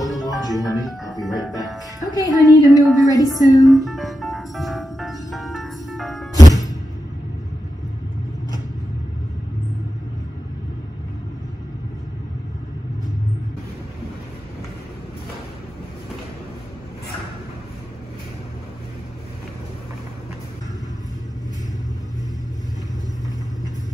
the laundry, honey. I'll be right back. Okay, honey, then we will be ready soon.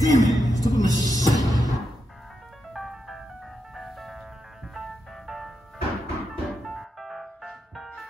Damn it! Stop Stupid machine.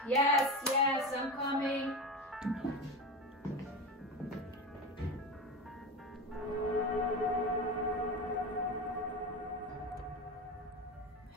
Yes, yes, I'm coming.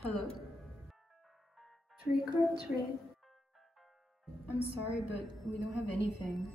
Hello? Trick or treat. I'm sorry, but we don't have anything.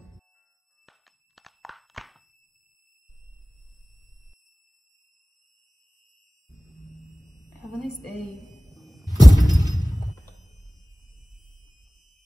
Have a nice day.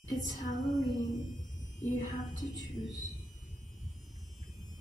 It's Halloween. You have to choose.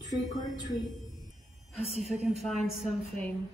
Trick or treat. I'll see if I can find something.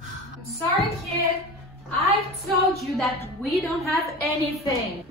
I'm sorry, kid. I've told you that we don't have anything.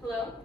Hello?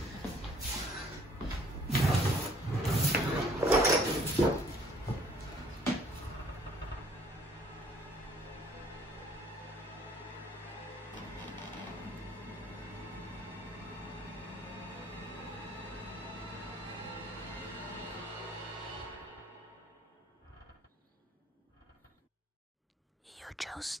You chose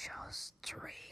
chose trick.